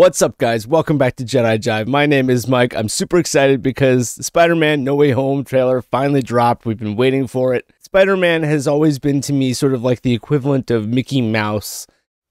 What's up, guys? Welcome back to Jedi Jive. My name is Mike. I'm super excited because the Spider Man No Way Home trailer finally dropped. We've been waiting for it. Spider Man has always been to me sort of like the equivalent of Mickey Mouse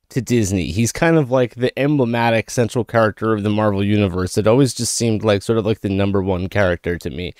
to Disney. He's kind of like the emblematic central character of the Marvel Universe. It always just seemed like sort of like the number one character to me.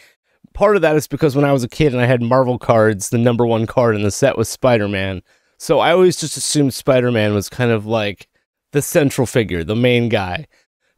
Part of that is because when I was a kid and I had Marvel cards, the number one card in the set was Spider Man. So I always just assumed Spider Man was kind of like the central figure, the main guy.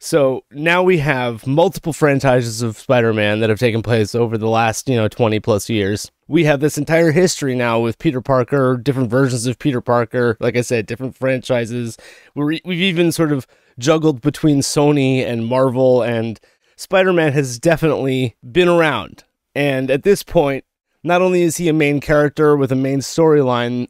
So now we have multiple franchises of Spider-Man that have taken place over the last, you know, 20 plus years. We have this entire history now with Peter Parker, different versions of Peter Parker, like I said, different franchises. we we've even sort of juggled between Sony and Marvel and Spider-Man has definitely been around. And at this point, not only is he a main character with a main storyline,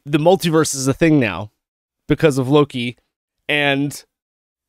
the multiverse is a thing now because of Loki and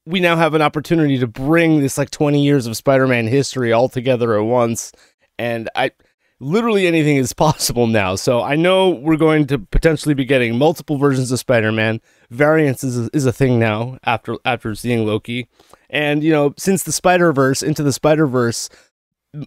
we now have an opportunity to bring this like 20 years of Spider-Man history all together at once and I literally anything is possible now. So I know we're going to potentially be getting multiple versions of Spider-Man. Variants is a, is a thing now after after seeing Loki. And you know, since the Spider-Verse into the Spider-Verse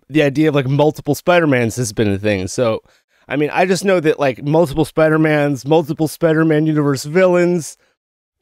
the idea of like multiple Spider-Mans has been a thing. So I mean, I just know that like multiple Spider-Mans, multiple Spider-Man universe villains,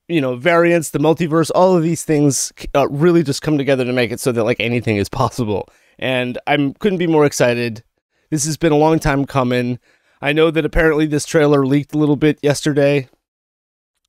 you know variants the multiverse all of these things uh, really just come together to make it so that like anything is possible. And i couldn't be more excited. This has been a long time coming. I know that apparently this trailer leaked a little bit yesterday.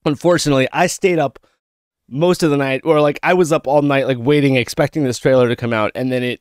Unfortunately i stayed up most of the night or like i was up all night like waiting expecting this trailer to come out and then it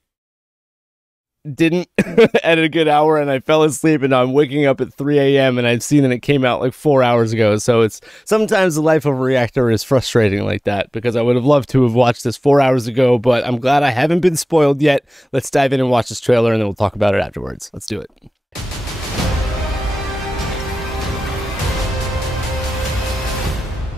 didn't at a good hour and I fell asleep and I'm waking up at 3 a.m. and I've seen that it came out like four hours ago. So it's sometimes the life of a reactor is frustrating like that because I would have loved to have watched this four hours ago, but I'm glad I haven't been spoiled yet. Let's dive in and watch this trailer and then we'll talk about it afterwards. Let's do it.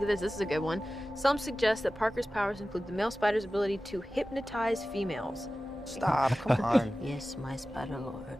Look at this. This is a good one. Some suggest that Parker's powers include the male spider's ability to hypnotize females. Stop, come on. yes, my spider lord.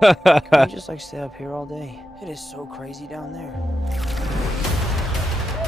Can you just like stay up here all day? It is so crazy down there.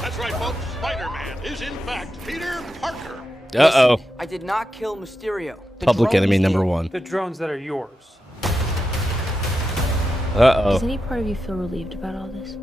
That's right, folks. Spider-Man is in fact Peter Parker. Uh oh. I did not kill Mysterio. The Public enemy number one. The drones that are yours. Uh oh. Does any part of you feel relieved about all this?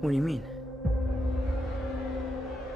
What do you mean?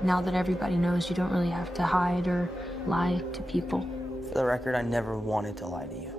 Now that everybody knows you don't really have to hide or lie to people. For the record, I never wanted to lie to you.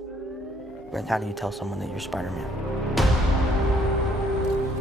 But how do you tell someone that you're Spider-Man?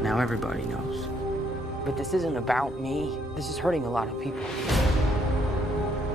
Now everybody knows. But this isn't about me. This is hurting a lot of people.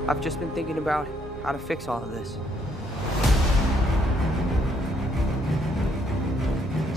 I've just been thinking about how to fix all of this.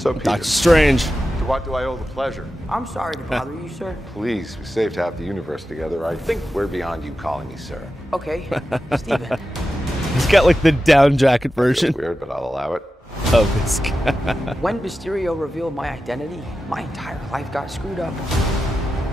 So, Peter, Doctor Strange. To what do I owe the pleasure? I'm sorry to bother you, sir. Please, we saved half the universe together. I think we're beyond you calling me sir. Okay, Stephen. He's got like the down jacket version Weird, but I'll allow it. Oh, this guy. When Mysterio revealed my identity, my entire life got screwed up.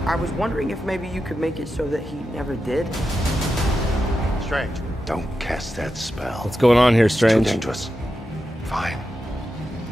I was wondering if maybe you could make it so that he never did. Strange. Don't cast that spell. What's going on here, It's Strange? Too dangerous. Fine.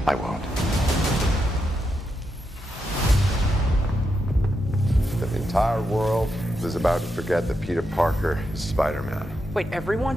I won't. The entire world is about to forget that Peter Parker is Spider-Man. Wait, everyone?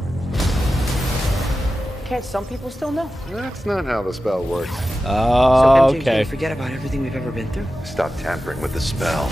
Can't some people still know? That's not how the spell works. Oh, so MJ, can okay. you forget about everything we've ever been through? Stop tampering with the spell.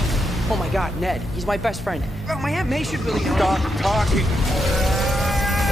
Oh my god, Ned, he's my best friend. Oh, my Aunt May should really know. Stop talking.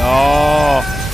Oh.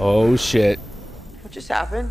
Oh shit. What just happened?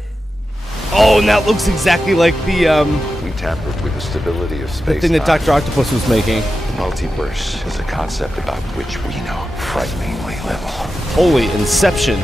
Oh, and that looks exactly like the um We tampered with the stability of space. the thing that Doctor Octopus was making. The Multiverse is a concept about which we know frighteningly little. Holy Inception.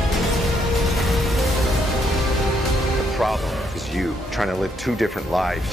The problem is you trying to live two different lives.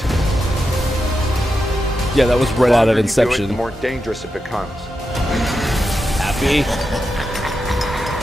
Yeah, that was right out of do it, Inception. the more dangerous it becomes. Happy.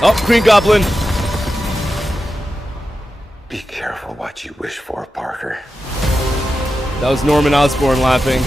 Oh, Green Goblin. Be careful what you wish for, Parker. That was Norman Osborn laughing.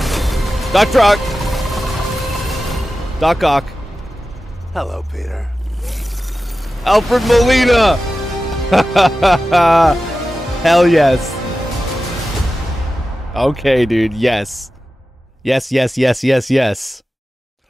Doc Ock. Doc Ock. Hello, Peter. Alfred Molina. Hell yes. Okay, dude. Yes. Yes, yes, yes, yes, yes.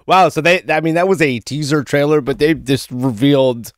Wow, so they I mean that was a teaser trailer, but they just revealed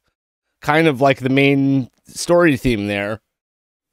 kind of like the main story theme there,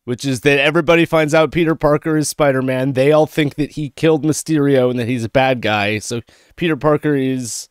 which is that everybody finds out Peter Parker is Spider-Man. They all think that he killed Mysterio and that he's a bad guy. So Peter Parker is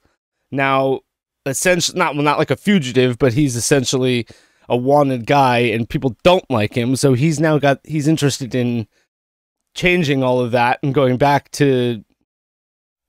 now essentially not not like a fugitive, but he's essentially a wanted guy and people don't like him. So he's now got he's interested in changing all of that and going back to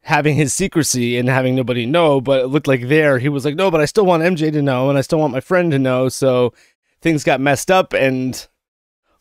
having his secrecy and having nobody know. But it looked like there he was like, no, but I still want MJ to know and I still want my friend to know. So things got messed up and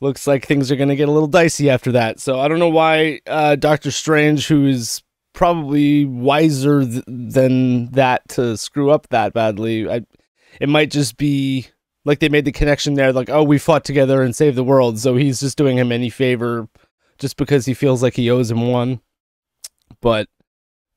looks like things are going to get a little dicey after that. So I don't know why uh, Doctor Strange, who is probably wiser th- than that to screw up that badly, I, it might just be like they made the connection there, like, oh, we fought together and saved the world. So he's just doing him any favor just because he feels like he owes him one. But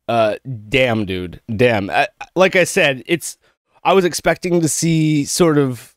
uh, damn, dude, damn. I, like I said, it's. I was expecting to see sort of,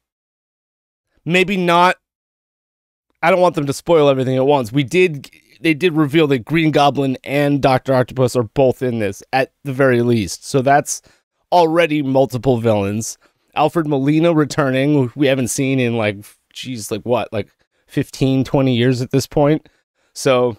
maybe not. I don't want them to spoil everything at once. We did. They did reveal that Green Goblin and Doctor Octopus are both in this at the very least. So that's already multiple villains. Alfred Molina returning, we haven't seen in like, geez, like what, like 15, 20 years at this point. So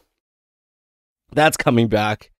that's coming back.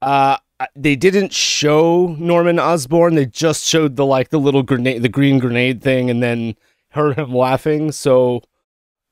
Uh, they didn't show Norman Osborn. They just showed the like the little grenade, the green grenade thing, and then heard him laughing. So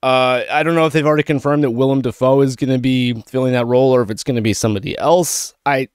uh, I don't know if they've already confirmed that Willem Dafoe is going to be filling that role, or if it's going to be somebody else. I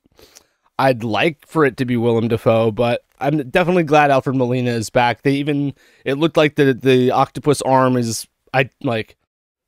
I'd like for it to be Willem Dafoe, but I'm definitely glad Alfred Molina is back. They even it looked like the the octopus arm is I like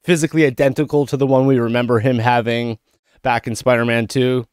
physically identical to the one we remember him having back in Spider-Man 2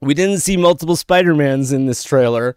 we didn't see multiple Spider-Mans in this trailer.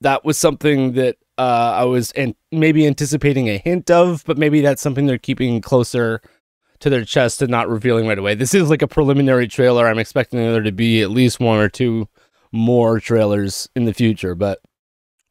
That was something that uh, I was and maybe anticipating a hint of, but maybe that's something they're keeping closer to their chest and not revealing right away. This is like a preliminary trailer. I'm expecting there to be at least one or two more trailers in the future, but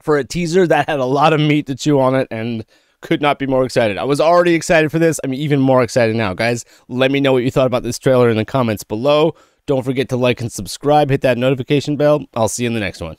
for a teaser that had a lot of meat to chew on it and could not be more excited. I was already excited for this. I'm even more excited now. Guys, let me know what you thought about this trailer in the comments below. Don't forget to like and subscribe, hit that notification bell. I'll see you in the next one.